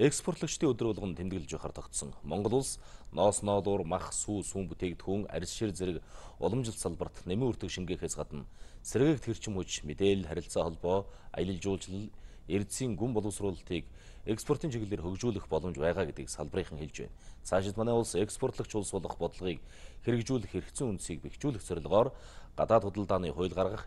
Экспортлогчдын өдөр болгон тэмдэглэж байхаар тогтсон. Монгол улс ноос ноолуур, мах, сүү, сүүн бүтээгдэхүүн, арьс шир зэрэг уламжлалт салбарт нэмийн үртэг шингээхээс гадна сэргээгт хэрчим хүч, мэдээлэл, харилцаа холбоо, аялал жуулчлал, эрдэсийн гүн боловсруулалтыг экспортын чиглэлээр хөгжүүлэх боломж байгаа гэдгийг салбарынхан хэлж байна. Цаашид манай улс экспортлогч улс болох бодлогыг хэрэгжүүлэх хэрэгцээ үндсийг бэхжүүлэх зорилгоор гадаад худалдааны хууль гаргах,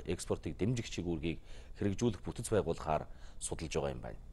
экспортыг дэмжих чиглэлийг хэрэгжүүлэх бүтэц байгуулахаар судалж байгаа юм байна.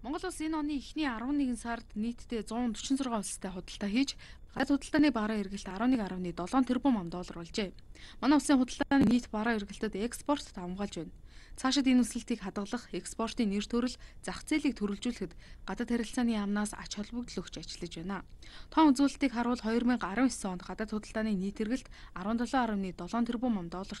Монгол улс энэ оны эхний 11 сард нийтдээ 146 улстай худалдаа хийж гадаад худалдааны бараа эргэлт 11.7 тэрбум ам доллар болжээ. Манай улсын худалдааны нийт бараа эргэлтэд экспорт хамгаалж байна. Цаашид энэ өсөлтийг хадгалах, экспортын нэр төрөл, зах зээлийг төрөлжүүлэхэд гадаад харилцааны яамнаас ач холбогдол өгч ажиллаж байна. Тоон үзүүлэлтийг харуул 2019 онд гадаад худалдааны нийт эргэлт 17.7 тэрбум ам доллар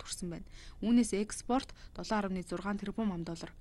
төрсөн байна. Үүнээс экспорт 7.6 тэрбум ам доллар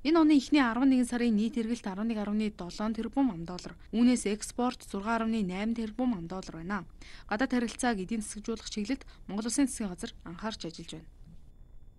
Энэ оны эхний 11 сарын нийт эргэлт 11.7 тэрбум ам доллар. Үүнээс экспорт 6.8 тэрбум ам доллар байна. Гадаад харилцааг эдийн засгжуулах чиглэлд Монгол Улсын засгийн газар анхаарч ажиллаж байна.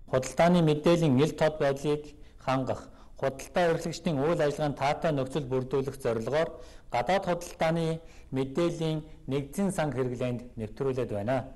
Худалдааны мэдээллийн ил тод байдлыг хангах, худалдаа урьдчилагчдын үйл ажиллагааны таатай нөхцөл бүрдүүлэх зорилгоор гадаад худалдааны мэдээллийн нэгдсэн сан хэрэглээнд нэвтрүүлээд байна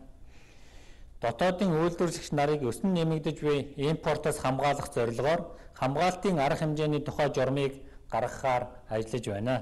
дотоодын үйлдвэрлэгч нарыг өснө нэмэгдэж буй импортоос хамгаалах зорилгоор хамгаалтын арга хэмжээний тухай журмыг гаргахаар ажиллаж байна.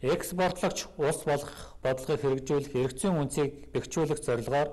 Экспортлогч улс болох бодлогыг хэрэгжүүлэх эрхцэн үнцийг бэхжүүлэх зорилгоор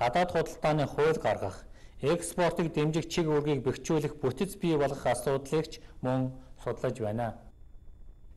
гадаад худалдааны хууль гаргах, экспортыг дэмжих чиг үүргийг бэхжүүлэх бүтэц бий болгох асуудлыг ч мөн судлаж байна.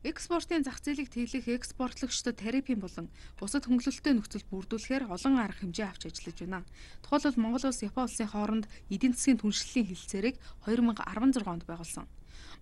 Экспортын зах зээлийг тэглэх экспортлогчдод тарифын болон бусад хөнгөлөлттэй нөхцөл бүрдүүлэхээр олон арга хэмжээ авч ажиллаж байна. Тухайлбал Монгол улс Япон улсын хооронд эдийн засгийн түншлэлийн хилцээрийг 2016 онд байгуулсан.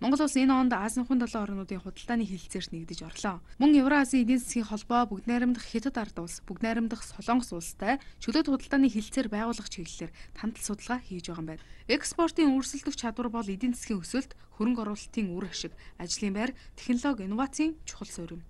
Монгол улс энэ онд Азийн хүн долоо орнуудын худалдааны хилцээрт нэгдэж орлоо. Мөн Евразийн эдийн засгийн холбоо бүгд найрамдах Хятад ард улс, бүгд найрамдах Солонгос улстай чөлөөт худалдааны хилцээр байгуулах чиглэлээр тантал судалгаа хийж байгаа юм байна. Экспортын өрсөлдөх чадвар бол эдийн засгийн өсөлт, хөрөнгө оруулалтын үр ашиг, ажлын байр, технологи, инновацийн чухал суурь.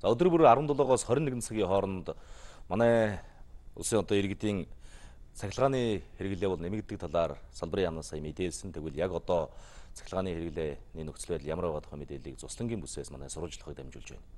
За өдөр бүр 17-оос 21 цагийн хооронд манай улсын одоо иргэдийн цахилгааны хэрэглээ бол нэмэгддэг талаар салбарын яамнаас сая мэдээлсэн. Тэгвэл яг одоо цахилгааны хэрэглээний нөхцөл байдал ямар байгаа тухай мэдээллийг Зуслангийн бүсээс манай сурвалжлагыг дамжуулж байна.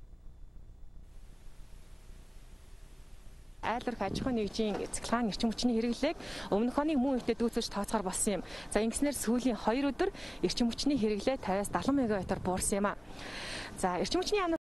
айлрах аж ахуйн нэгжийн цахилгаан эрчим хүчний хэрэглээг өмнөх оны мөн үедээ дүүцэж тооцохоор болсон юм. За ингэснээр сүүлийн 2 өдөр эрчим хүчний хэрэглээ 50-аас 70 мегаваттаар буурсан юм а. За эрчим хүчний